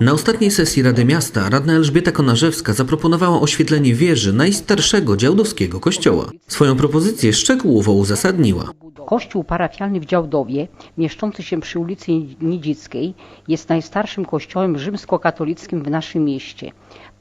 Na ostatniej sesji Rady Miasta radna Elżbieta Konarzewska zaproponowała oświetlenie wieży najstarszego działdowskiego kościoła. Swoją propozycję szczegółowo uzasadniła. Kościół parafialny w Działdowie, mieszczący się przy ulicy Nidzickiej, jest najstarszym kościołem rzymskokatolickim w naszym mieście.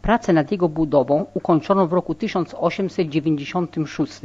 Pracę nad jego budową ukończono w roku 1896.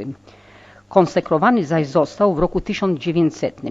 Konsekrowany zaś został w roku 1900.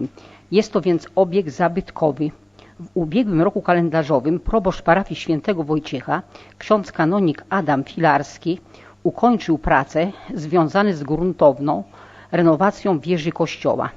Jest to więc obiekt zabytkowy. W ubiegłym roku kalendarzowym proboszcz parafii świętego Wojciecha, ksiądz kanonik Adam Filarski, ukończył pracę związane z gruntowną renowacją wieży kościoła.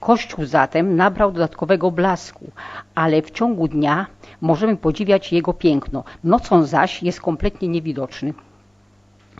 Kościół zatem nabrał dodatkowego blasku, ale w ciągu dnia możemy podziwiać jego piękno. Nocą zaś jest kompletnie niewidoczny.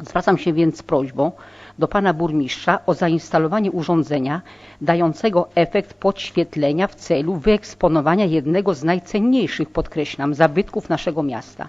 Zwracam się więc z prośbą do pana burmistrza o zainstalowanie urządzenia dającego efekt podświetlenia w celu wyeksponowania jednego z najcenniejszych, podkreślam, zabytków naszego miasta.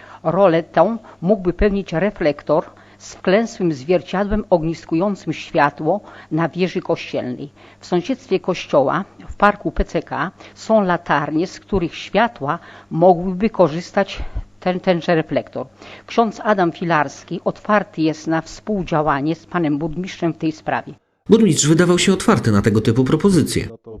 Rolę tę mógłby pełnić reflektor z wklęsłym zwierciadłem ogniskującym światło na wieży kościelnej. W sąsiedztwie kościoła, w parku PCK są latarnie, z których światła mogłyby korzystać ten, tenże reflektor. Ksiądz Adam Filarski otwarty jest na współdziałanie z panem burmistrzem w tej sprawie. Burmistrz wydawał się otwarty na tego typu propozycje. No to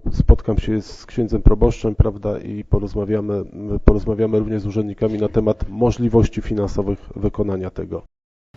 spotkam się z księdzem proboszczem, prawda, i porozmawiamy, porozmawiamy również z urzędnikami na temat możliwości finansowych wykonania tego.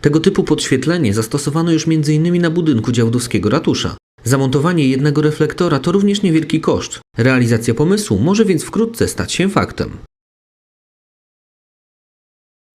Tego typu podświetlenie zastosowano już m.in. na budynku działdowskiego ratusza. Zamontowanie jednego reflektora to również niewielki koszt. Realizacja pomysłu może więc wkrótce stać się faktem.